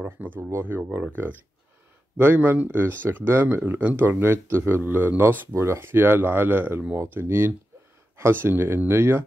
ورحمة الله وبركاته. دايما استخدام الإنترنت في النصب والاحتيال على المواطنين حسن النية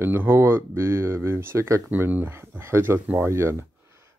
إن هو بي- بيمسكك من حتت معينة.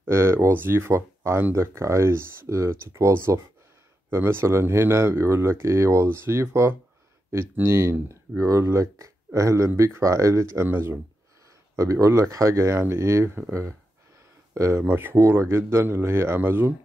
آه، وظيفة عندك عايز آه، تتوظف. فمثلا هنا بيقول لك إيه؟ وظيفة اتنين. بيقول لك أهلا بك في عائلة أمازون. فبيقول لك حاجة يعني آه، آه، مشهورة جدا اللي هي أمازون.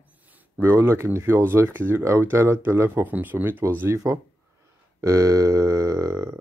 بيقول لك إن في وظائف كتير قوي 3500 وظيفة. آه،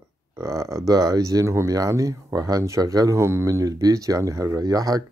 ده عايزينهم يعني وهنشغلهم من البيت يعني هنريحك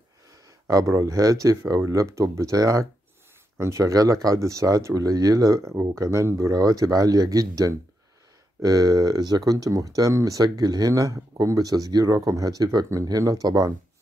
عبر الهاتف أو اللابتوب بتاعك. هنشغلك عدد ساعات قليلة وكمان برواتب عالية جدا. آه، إذا كنت مهتم سجل هنا قم بتسجيل رقم هاتفك من هنا. طبعا آه،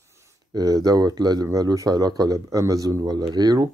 دوت لا ملوش علاقة لا بأمازون ولا غيره.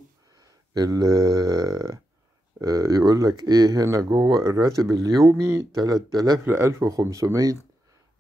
آه، يقول لك إيه هنا جوه؟ الراتب اليومي 3000 ل 1500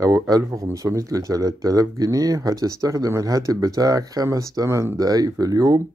أو 1500 ل 3000 جنيه. هتستخدم الهاتف بتاعك خمس تمن دقايق في اليوم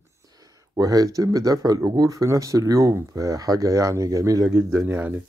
وهيتم دفع الأجور في نفس اليوم. فحاجة يعني جميلة جدا يعني.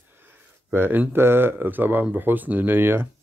فأنت طبعا بحسن نية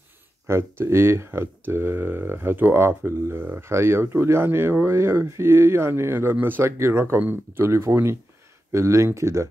هت إيه هت هتقع في الخية. وتقول يعني هو إيه في إيه؟ يعني لما أسجل رقم تليفوني في اللينك ده.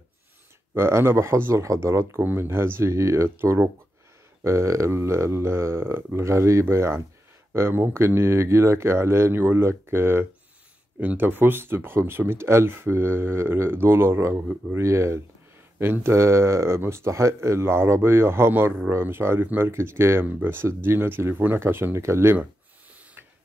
فأنا بحذر حضراتكم من هذه الطرق آه، ال- ال- الغريبة يعني. آه، ممكن يجي لك إعلان يقول لك آه، أنت فزت ألف آه، دولار أو ريال. أنت مستحق العربية هامر مش عارف ماركة كام بس ادينا تليفونك عشان نكلمك.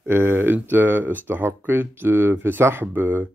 آه، أنت استحقيت في سحب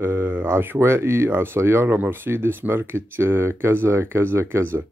آه، عشوائي على سيارة مرسيدس ماركة آه، كذا كذا كذا.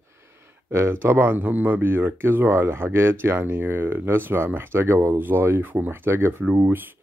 طبعا هم بيركزوا على حاجات يعني ناس محتاجة وظائف ومحتاجة فلوس.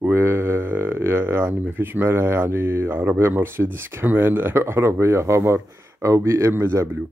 ويعني مفيش مانع يعني عربية مرسيدس كمان أو عربية هامر أو BMW.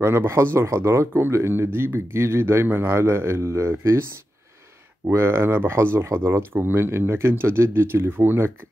فأنا بحذر حضراتكم لأن دي بتجيلي دايما على الفيس. وأنا بحذر حضراتكم من إنك أنت تدي تليفونك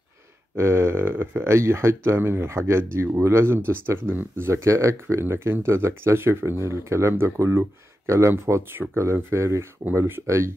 آه، في أي حتة من الحاجات دي. ولازم تستخدم ذكائك في إنك أنت تكتشف إن الكلام ده كله كلام فطش وكلام فارغ وملوش أي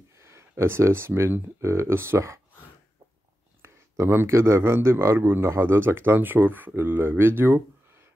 أساس من آه، الصحة. تمام كده يا فندم؟ أرجو إن حضرتك تنشر الفيديو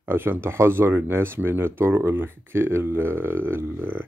عشان تحذر الناس من الطرق ال ال ال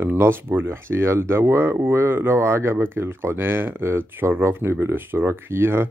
النصب والاحتيال دول ولو عجبك القناة آه، تشرفني بالاشتراك فيها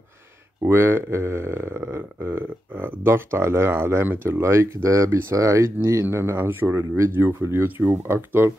والضغط على علامة ال like ده بيساعدني إن أنا أنشر الفيديو في اليوتيوب أكتر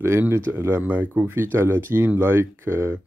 لأن لما يكون في 30 like آه،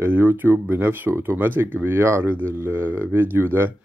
اليوتيوب بنفسه أوتوماتيك بيعرض الفيديو ده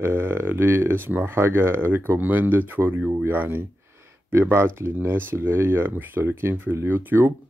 آه، ليه اسمه حاجة recommended for you يعني. بيبعت للناس اللي هي مشتركين في اليوتيوب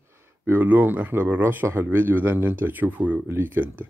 بيقول لهم إحنا بنرشح الفيديو ده إن أنت تشوفه ليك أنت.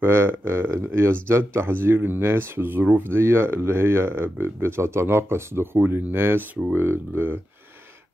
فيزداد تحذير الناس في الظروف دي اللي هي بتتناقص دخول الناس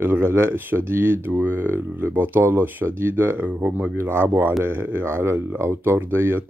والغلاء الشديد والبطالة الشديدة هم بيلعبوا على على الأوتار ديت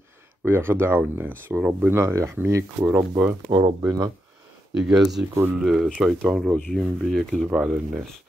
ويخدعوا الناس. وربنا يحميك ورب وربنا يجازي كل شيطان رجيم بيكذب على الناس.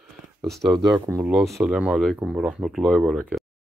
استودعكم الله. السلام عليكم ورحمة الله وبركاته.